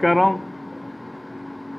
నమస్కారం.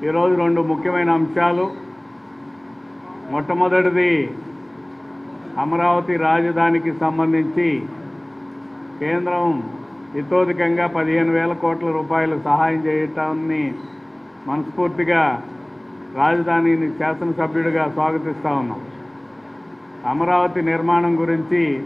ఈరోజు రెండు ముఖ్యమైన అంశాలు. మొట్టమొదటిది అమరావతి రాజధానికి సంబంధించి కేంద్రం ఇతోధికంగా పదిహేను వేల కోట్ల రూపాయలు సహాయం చేయటాన్ని మనస్ఫూర్తిగా రాజధానిని శాసనసభ్యుడిగా స్వాగతిస్తా ఉన్నాం. అమరావతి నిర్మాణం గురించి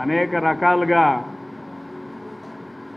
అనేక రకాలుగా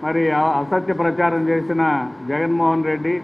మరి అ- అసత్య ప్రచారం చేసిన జగన్మోహన్ రెడ్డి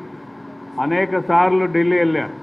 అనేక సార్లు ఢిల్లీ వెళ్ళారు.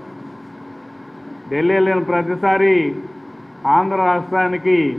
ఢిల్లీ వెళ్ళిన ప్రతిసారి ఆంధ్ర రాష్ట్రానికి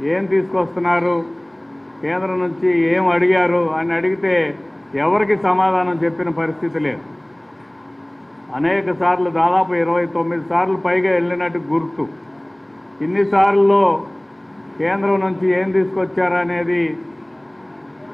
ఏం తీసుకొస్తున్నారు కేంద్రం నుంచి ఏం అడిగారు అని అడిగితే ఎవరికి సమాధానం చెప్పిన పరిస్థితి లేదు. అనేక సార్లు దాదాపు ఇరవై తొమ్మిది సార్లు పైగా వెళ్ళినట్టు గుర్తు. ఇన్నిసార్లు కేంద్రం నుంచి ఏం తీసుకొచ్చారనేది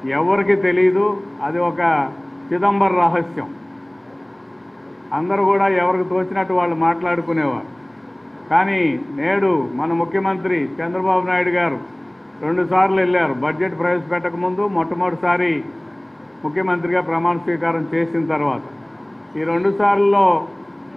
ఎవరికి తెలియదు అది ఒక చిదంబర రహస్యం. అందరూ కూడా ఎవరికి తోచినట్టు వాళ్ళు మాట్లాడుకునేవారు. కానీ నేడు మన ముఖ్యమంత్రి చంద్రబాబు నాయుడు గారు రెండుసార్లు వెళ్ళారు. బడ్జెట్ ప్రవేశపెట్టకముందు మొట్టమొదటిసారి ముఖ్యమంత్రిగా ప్రమాణ స్వీకారం చేసిన తర్వాత. ఈ రెండు సార్ల్లో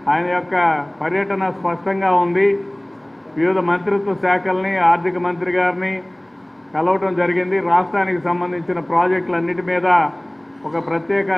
ఆయన యొక్క పర్యటన స్పష్టంగా ఉంది. వివిధ మంత్రిత్వ శాఖల్ని ఆర్థిక మంత్రి గారిని కలవటం జరిగింది. రాష్ట్రానికి సంబంధించిన ప్రాజెక్టులన్నిటి మీద ఒక ప్రత్యేక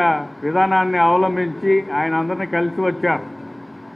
విధానాన్ని అవలంబించి ఆయన అందరినీ కలిసి వచ్చారు.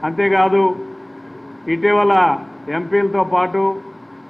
అంతేకాదు ఇటీవల ఎంపీలతో పాటు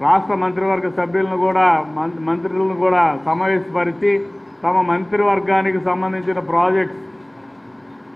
రాష్ట్ర మంత్రివర్గ సభ్యులను కూడా మంత్రులను కూడా సమావేశపరిచి తమ మంత్రివర్గానికి సంబంధించిన ప్రాజెక్ట్స్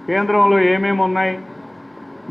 కేంద్రంలో ఏమేమి ఉన్నాయి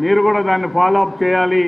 మీరు కూడా దాన్ని ఫాలో అప్ చేయాలి.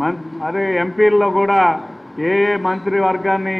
మన్ అదే ఎంపీల్లో కూడా ఏ ఏ మంత్రివర్గాన్ని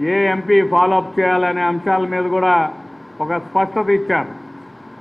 ఏ ఎంపీ ఫాలోఅప్ చేయాలనే అంశాల మీద కూడా ఒక స్పష్టత ఇచ్చారు.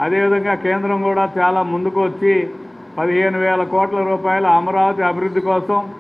అదేవిధంగా కేంద్రం కూడా చాలా ముందుకు వచ్చి పదిహేను వేల కోట్ల రూపాయల అమరావతి అభివృద్ధి కోసం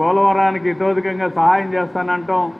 పోలవరానికి ఇతోధికంగా సహాయం చేస్తానంటాం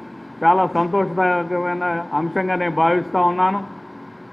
చాలా సంతోషదాయకమైన అంశంగా నేను భావిస్తూ ఉన్నాను.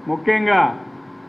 ముఖ్యంగా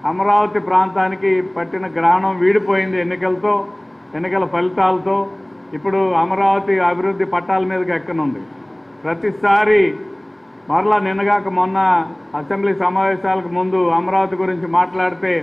అమరావతి ప్రాంతానికి పట్టిన గ్రహణం వీడిపోయింది ఎన్నికలతో ఎన్నికల ఫలితాలతో. ఇప్పుడు అమరావతి అభివృద్ధి పట్టాల మీదకి ఎక్కనుంది? ప్రతిసారి మరలా నిన్నగాక మొన్న అసెంబ్లీ సమావేశాలకు ముందు అమరావతి గురించి మాట్లాడితే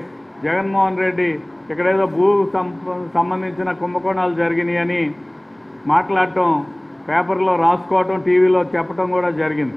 జగన్మోహన్ రెడ్డి ఇక్కడేదో భూ సంబంధించిన కుంభకోణాలు జరిగినాయని మాట్లాడటం పేపర్లో రాసుకోవటం టీవీలో చెప్పటం కూడా జరిగింది.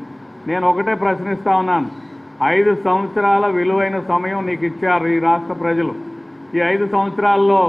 నేను ఒకటే ప్రశ్నిస్తా ఉన్నాను. ఐదు సంవత్సరాల విలువైన సమయం నీకు ఇచ్చారు ఈ రాష్ట్ర ప్రజలు. ఈ ఐదు సంవత్సరాల్లో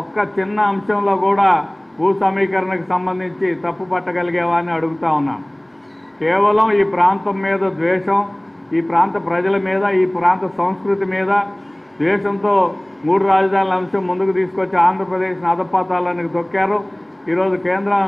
ఒక్క చిన్న అంశంలో కూడా భూ సమీకరణకు సంబంధించి తప్పు పట్టగలిగేవా అని అడుగుతా ఉన్నాను. కేవలం ఈ ప్రాంతం మీద ద్వేషం ఈ ప్రాంత ప్రజల మీద ఈ ప్రాంత సంస్కృతి మీద ద్వేషంతో మూడు రాజధానుల అంశం ముందుకు తీసుకొచ్చి ఆంధ్రప్రదేశ్ అధపాతాలని తొక్కారు. ఈరోజు కేంద్రం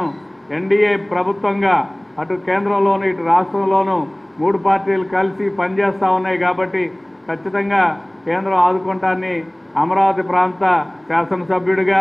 ఎన్డీఏ ప్రభుత్వంగా అటు కేంద్రంలోను ఇటు రాష్ట్రంలోనూ మూడు పార్టీలు కలిసి పనిచేస్తూ ఉన్నాయి కాబట్టి ఖచ్చితంగా కేంద్రం ఆదుకుంటాన్ని అమరావతి ప్రాంత శాసనసభ్యుడిగా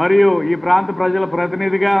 మరియు ఈ ప్రాంత ప్రజల ప్రతినిధిగా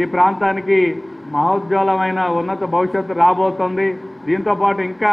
ఈ ప్రాంతానికి మహోజ్వలమైన ఉన్నత భవిష్యత్తు రాబోతుంది. దీంతో పాటు ఇంకా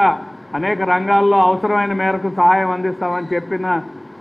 అనేక రంగాల్లో అవసరమైన మేరకు సహాయం అందిస్తామని చెప్పిన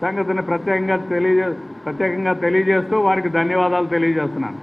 సంగతిని ప్రత్యేకంగా తెలియజే ప్రత్యేకంగా తెలియజేస్తూ వారికి ధన్యవాదాలు తెలియజేస్తున్నాను.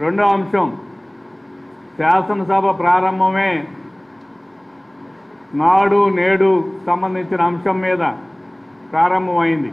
రెండో అంశం శాసనసభ ప్రారంభమే నాడు నేడు సంబంధించిన అంశం మీద ప్రారంభమైంది.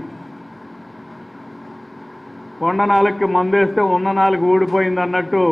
కొండ నాలుగుకి మందేస్తే ఉన్న నాలుగు ఊడిపోయింది అన్నట్టు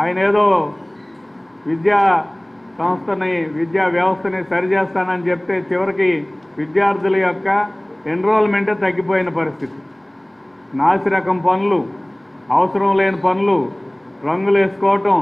ఆయన ఏదో విద్యా సంస్థని విద్యా వ్యవస్థని సరిచేస్తానని చెప్తే చివరికి విద్యార్థుల యొక్క ఎన్రోల్మెంటే తగ్గిపోయిన పరిస్థితి. నాసిరకం పనులు అవసరం లేని పనులు రంగులు వేసుకోవటం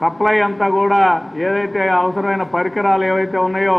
సప్లై అంతా కూడా ఏదైతే అవసరమైన పరికరాలు ఏవైతే ఉన్నాయో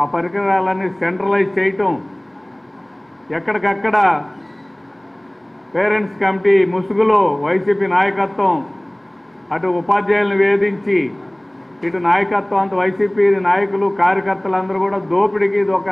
ఆ పరికరాలన్నీ సెంట్రలైజ్ చేయటం. ఎక్కడికక్కడ పేరెంట్స్ కమిటీ ముసుగులో వైసీపీ నాయకత్వం అటు ఉపాధ్యాయులను వేధించి ఇటు నాయకత్వం అంత వైసీపీ నాయకులు కార్యకర్తలందరూ కూడా దోపిడీకి ఇది ఒక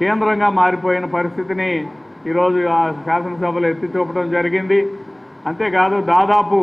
కేంద్రంగా మారిపోయిన పరిస్థితిని ఈరోజు ఆ శాసనసభలో ఎత్తి చూపడం జరిగింది. అంతేకాదు దాదాపు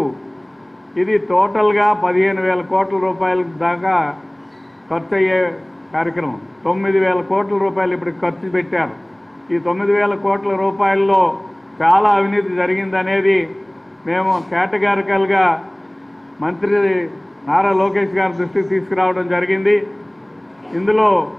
ఇది టోటల్గా పదిహేను వేల కోట్ల రూపాయల దాకా ఖర్చు అయ్యే కార్యక్రమం. తొమ్మిది వేల కోట్ల రూపాయలు ఇప్పుడు ఖర్చు పెట్టారు. ఈ తొమ్మిది వేల కోట్ల రూపాయల్లో చాలా అవినీతి జరిగిందనేది మేము కేటగారికల్గా మంత్రి నారా లోకేష్ గారి దృష్టికి తీసుకురావడం జరిగింది. ఇందులో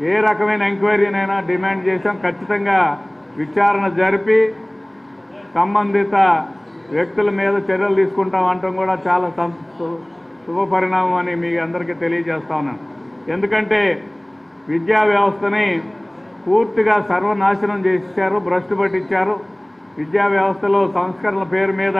ఏ రకమైన ఎంక్వైరీనైనా డిమాండ్ చేశాం. ఖచ్చితంగా విచారణ జరిపి సంబంధిత వ్యక్తుల మీద చర్యలు తీసుకుంటాం అంటాం కూడా చాలా సం- సు- శుభ అని మీ అందరికీ తెలియజేస్తా ఉన్నాను ఎందుకంటే విద్యా వ్యవస్థని పూర్తిగా సర్వనాశనం చేశారు భ్రష్టు పట్టించారు. విద్యా వ్యవస్థలో సంస్కరణల పేరు మీద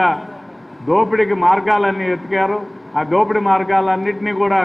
దోపిడీకి మార్గాలన్నీ ఎతికారు ఆ దోపిడీ మార్గాలన్నింటినీ కూడా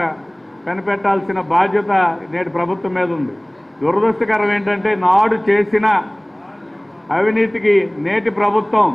కనిపెట్టాల్సిన బాధ్యత నేటి ప్రభుత్వం మీద ఉంది. దురదృష్టకరం ఏంటంటే నాడు చేసిన అవినీతికి నేటి ప్రభుత్వం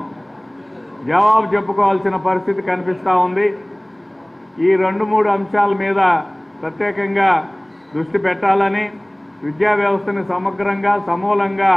జవాబు చెప్పుకోవాల్సిన పరిస్థితి కనిపిస్తూ ఉంది. ఈ రెండు మూడు అంశాల మీద ప్రత్యేకంగా దృష్టి పెట్టాలని విద్యా వ్యవస్థని సమగ్రంగా సమూలంగా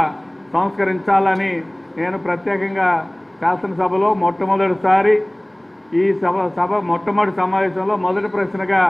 సంస్కరించాలని నేను ప్రత్యేకంగా శాసనసభలో మొట్టమొదటిసారి ఈ సభ సభ మొట్టమొదటి సమావేశంలో మొదటి ప్రశ్నగా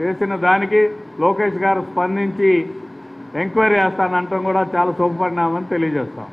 వేసిన దానికి లోకేష్ గారు స్పందించి ఎంక్వైరీ చేస్తానంటాం కూడా చాలా శుభపడినామని తెలియజేస్తాం.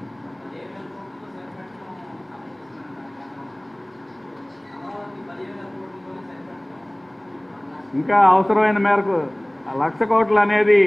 ఇంకా అవసరమైన మేరకు లక్ష కోట్లు అనేది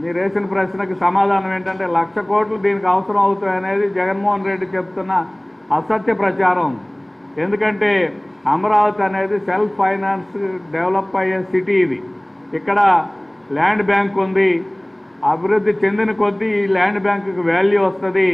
మీరు వేసిన ప్రశ్నకి సమాధానం ఏంటంటే లక్ష కోట్లు దీనికి అవసరం అవుతాయనేది జగన్మోహన్ రెడ్డి చెప్తున్న అసత్య ప్రచారం. ఎందుకంటే అమరావతి అనేది సెల్ఫ్ ఫైనాన్స్ డెవలప్ అయ్యే సిటీ ఇది. ఇక్కడ ల్యాండ్ బ్యాంక్ ఉంది. అభివృద్ధి చెందిన కొద్దీ ఈ ల్యాండ్ బ్యాంకుకి వాల్యూ వస్తుంది.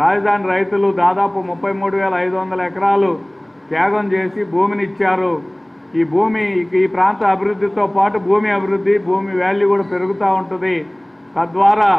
రాజధాని రైతులు దాదాపు ముప్పై మూడు వేల ఐదు వందల ఎకరాలు త్యాగం చేసి భూమిని ఇచ్చారు. ఈ భూమి ఈ ప్రాంత అభివృద్ధితో పాటు భూమి అభివృద్ధి భూమి వాల్యూ కూడా పెరుగుతూ ఉంటుంది. తద్వారా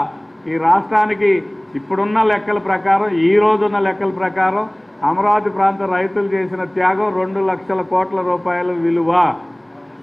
ఈ రాష్ట్రానికి ఇప్పుడున్న లెక్కల ప్రకారం ఈ రోజున్న లెక్కల ప్రకారం అమరావతి ప్రాంత రైతులు చేసిన త్యాగం రెండు లక్షల కోట్ల రూపాయల విలువ.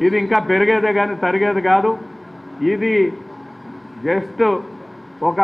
ఇది ఇంకా పెరిగేదే కానీ తరిగేది కాదు. ఇది జస్ట్ ఒక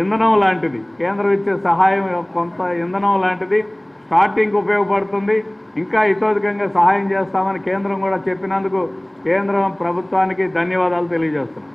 ఇంధనం లాంటిది. కేంద్రం ఇచ్చే సహాయం కొంత ఇంధనం లాంటిది. స్టార్టింగ్ ఉపయోగపడుతుంది. ఇంకా ఇతోధికంగా సహాయం చేస్తామని కేంద్రం కూడా చెప్పినందుకు కేంద్రం ప్రభుత్వానికి ధన్యవాదాలు తెలియజేస్తున్నాం.